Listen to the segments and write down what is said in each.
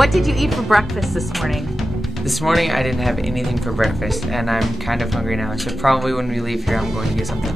what did you eat for breakfast this morning? This morning I didn't have anything for breakfast and I'm kind of hungry now, so probably when we leave here I'm going to get something.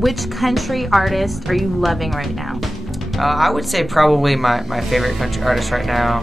Which country artist are you loving right now? Uh, I would say probably my, my favorite country artist right now.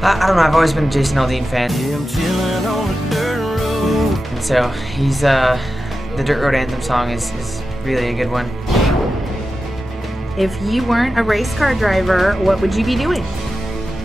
I, I don't know, I've always been a Jason Aldean fan. And so he's, uh, the Dirt Road Anthem song is, is really a good one. If you weren't a race car driver, what would you be doing?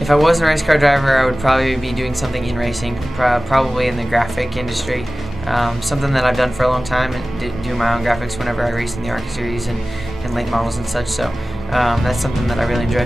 If I wasn't a race car driver, I would probably be doing something in racing, probably in the graphic industry. Um, something that I've done for a long time and do, do my own graphics whenever I race in the ARCA series and, and late models and such. So um, that's something that I really enjoy.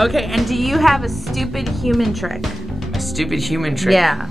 Okay, and do you have a stupid human trick? A stupid human trick. Yeah.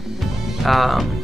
Um,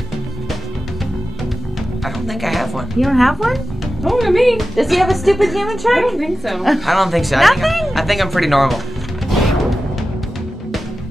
I don't think I have one. You don't have one? Oh, to me. Does he have a stupid human I don't think so. I don't think so. I think, Nothing? I, I think I'm pretty normal.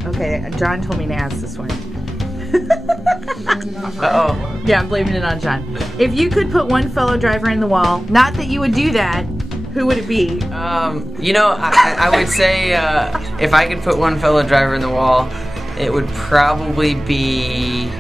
Okay, John told me to ask this one. Uh oh. Yeah, I'm blaming it on John. If you could put one fellow driver in the wall, not that you would do that, who would it be? Um, you know, I, I I would say uh, if I could put one fellow driver in the wall, it would probably be.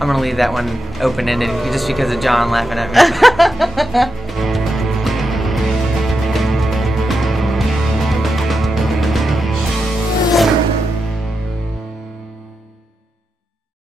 I'm gonna leave that one open ended just because of John laughing at me.